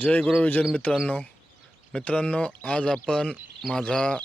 जय गुरुविजन मित्रांनो. मित्रांनो आज आपण माझा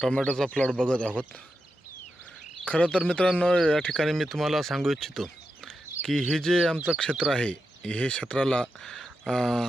टोमॅटोचा प्लॉट बघत आहोत. खरं तर मित्रांनो या ठिकाणी मी तुम्हाला सांगू इच्छितो की हे जे आमचं क्षेत्र आहे हे क्षेत्राला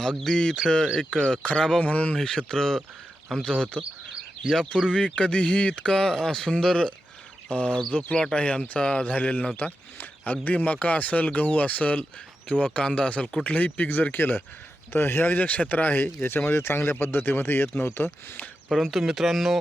अगदी इथं एक खराबा म्हणून हे क्षेत्र आमचं होतं. यापूर्वी कधीही इतका सुंदर जो प्लॉट आहे आमचा झालेला नव्हता. अगदी मका असेल गहू असेल किंवा कांदा असेल कुठलंही पीक जर केलं तर ह्या जे क्षेत्र आहे याच्यामध्ये चांगल्या पद्धतीमध्ये येत नव्हतं. परंतु मित्रांनो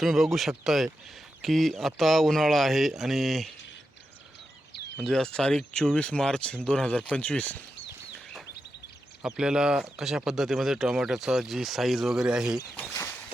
तुम्ही बघू शकताय की आता उन्हाळा आहे आणि म्हणजे आज तारीख चोवीस मार्च दोन हजार पंचवीस. आपल्याला कशा पद्धतीमध्ये टोमॅटोचा जी साईज वगैरे आहे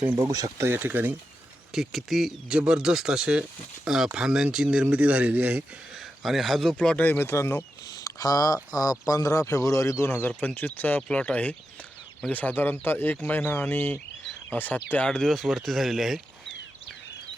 तुम्ही बघू शकता या ठिकाणी की किती जबरदस्त असे फांद्यांची निर्मिती झालेली आहे. आणि हा जो प्लॉट आहे मित्रांनो हा पंधरा फेब्रुवारी दोन हजार पंचवीसचा प्लॉट आहे. म्हणजे साधारणतः एक महिना आणि सात ते आठ दिवस वरती झालेले आहे.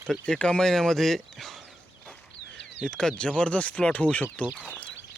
तर एका महिन्यामध्ये इतका जबरदस्त प्लॉट होऊ शकतो.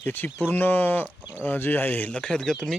याची पूर्ण जे आहे लक्षात घ्या तुम्ही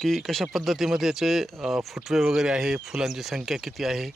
की कशा पद्धतीमध्ये याचे फुटवे वगैरे आहे फुलांची संख्या किती आहे.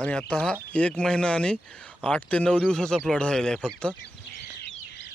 आणि आता हा एक महिना आणि आठ ते नऊ दिवसाचा प्लॉट झालेला आहे फक्त.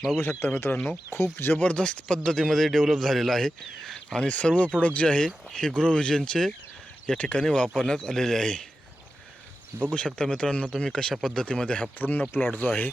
बघू शकता मित्रांनो खूप जबरदस्त पद्धतीमध्ये डेव्हलप झालेला आहे. आणि सर्व प्रोडक्ट जे आहे हे ग्रोव्हिजनचे या ठिकाणी वापरण्यात आलेले आहे. बघू शकता मित्रांनो तुम्ही कशा पद्धतीमध्ये हा पूर्ण प्लॉट जो आहे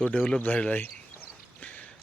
तो डेव्हलप झालेला आहे.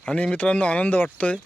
आणि मित्रांनो आनंद वाटतो आहे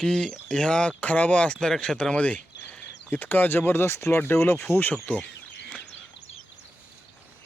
की ह्या खराबा असणाऱ्या क्षेत्रामध्ये इतका जबरदस्त प्लॉट डेव्हलप होऊ शकतो.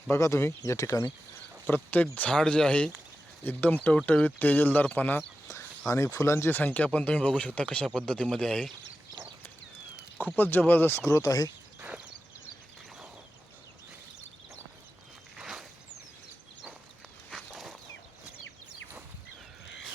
बघा तुम्ही या ठिकाणी प्रत्येक झाड जे आहे एकदम टवटवीत तेजलदारपणा आणि फुलांची संख्या पण तुम्ही बघू शकता कशा पद्धतीमध्ये आहे. खूपच जबरदस्त ग्रोथ आहे.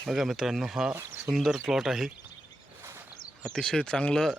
बघा मित्रांनो हा सुंदर प्लॉट आहे. अतिशय चांगलं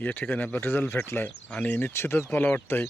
या ठिकाणी आपला रिझल्ट भेटला आहे आणि निश्चितच मला वाटतं आहे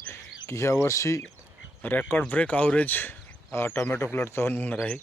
की ह्या वर्षी रेकॉर्ड ब्रेक ॲव्हरेज टोमॅटो प्लॉटचा होणार आहे.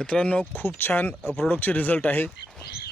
मित्रांनो खूप छान प्रोडक्टचे रिझल्ट आहे.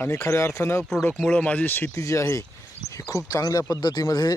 आणि खऱ्या अर्थानं प्रोडक्टमुळं माझी शेती जी आहे ही खूप चांगल्या पद्धतीमध्ये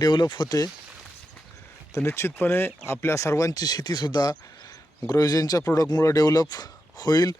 डेव्हलप होते. तर निश्चितपणे आपल्या सर्वांची शेतीसुद्धा ग्रोविजनच्या प्रोडक्टमुळं डेव्हलप होईल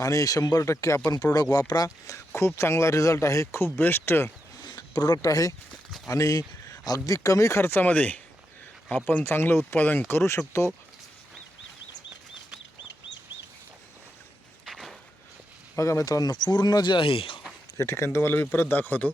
आणि शंभर टक्के आपण प्रोडक्ट वापरा. खूप चांगला रिझल्ट आहे खूप बेस्ट प्रोडक्ट आहे. आणि अगदी कमी खर्चामध्ये आपण चांगलं उत्पादन करू शकतो. बघा मित्रांनो पूर्ण जे आहे या ठिकाणी तुम्हाला मी परत दाखवतो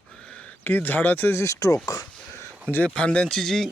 की झाडाचं जे स्ट्रोक म्हणजे फांद्यांची जी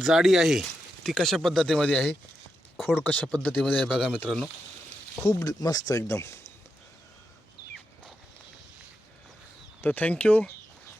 जाडी आहे ती कशा पद्धतीमध्ये आहे? खोड कशा पद्धतीमध्ये आहे? बघा मित्रांनो खूप मस्त एकदम. तर थँक्यू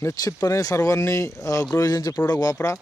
निश्चितपणे सर्वांनी ग्रोविजनचे प्रोडक्ट वापरा.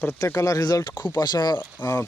प्रत्येकाला रिझल्ट खूप असा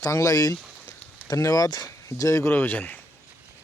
चांगला येईल. धन्यवाद. जय ग्रोविजन